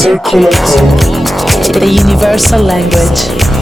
The universal language.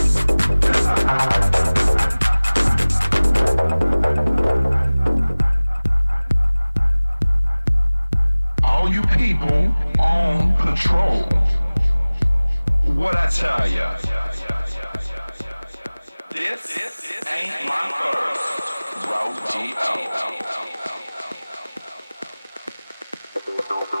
Thank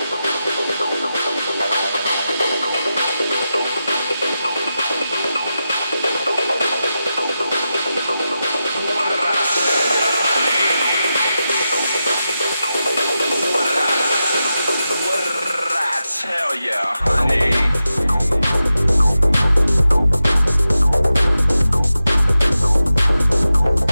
you.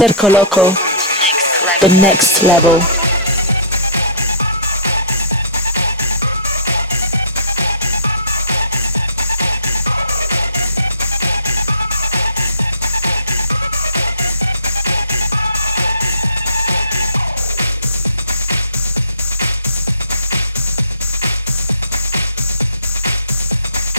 Circoloco, the next level.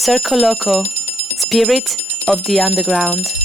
Circoloco, Spirit of the Underground.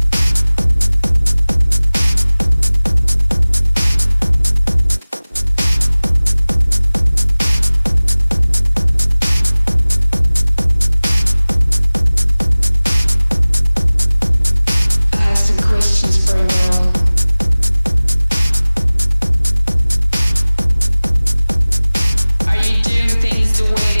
Are you doing things the way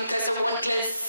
There's a wondrous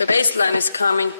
The bassline is coming.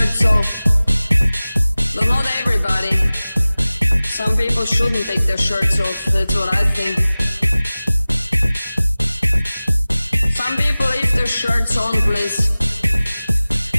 Shirts off. But not everybody. Some people shouldn't take their shirts off, that's what I think. Some people leave their shirts on, please.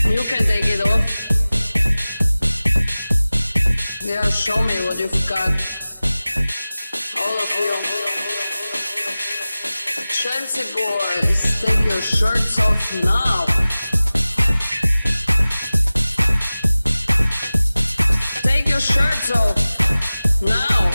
You can take it off. Yeah, show me what you've got. All of you. Chelsea boys, take your shirts off now. Off now.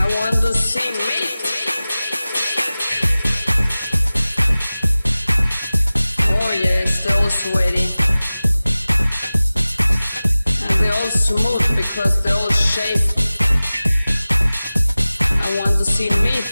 I want to see meat. Oh yes, they're sweaty. And they're all smooth because they're all shaved. I want to see meat.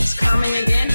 It's coming again.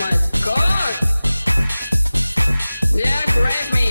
My God! Yeah, grab me.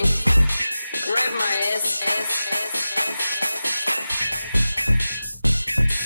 Grab my ass,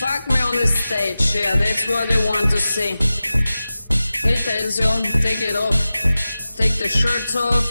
Fuck me on the stage, yeah, that's what I want to see. Hey, Tension, take it off. Take the shirts off.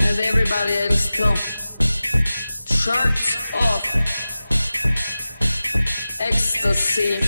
And everybody else, no. Shirts off. Ecstasy.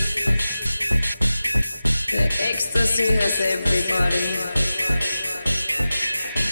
The ecstasy has everybody.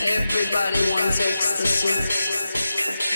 Everybody wants ecstasy.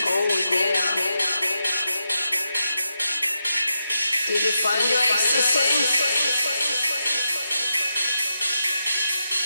Oh, yeah. Did you find your ecstasy?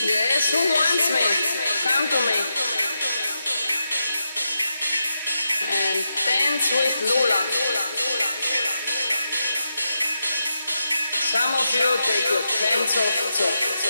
Yes, who wants me? Come to me. And dance with Lola. Some of you take your pants off. So.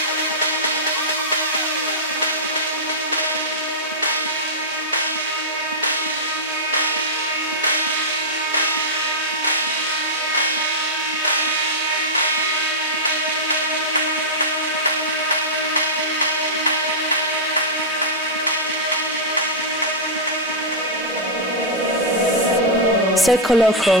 Circoloco.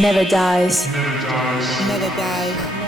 Never dies. Never dies.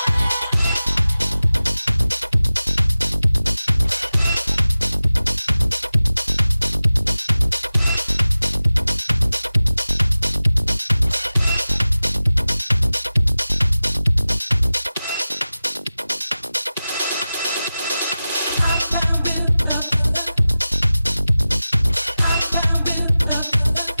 I'm that the love.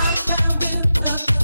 I'm that the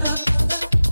love love love.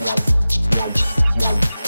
Wow, wow, wow.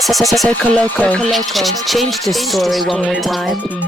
Circoloco. Change the story one more time.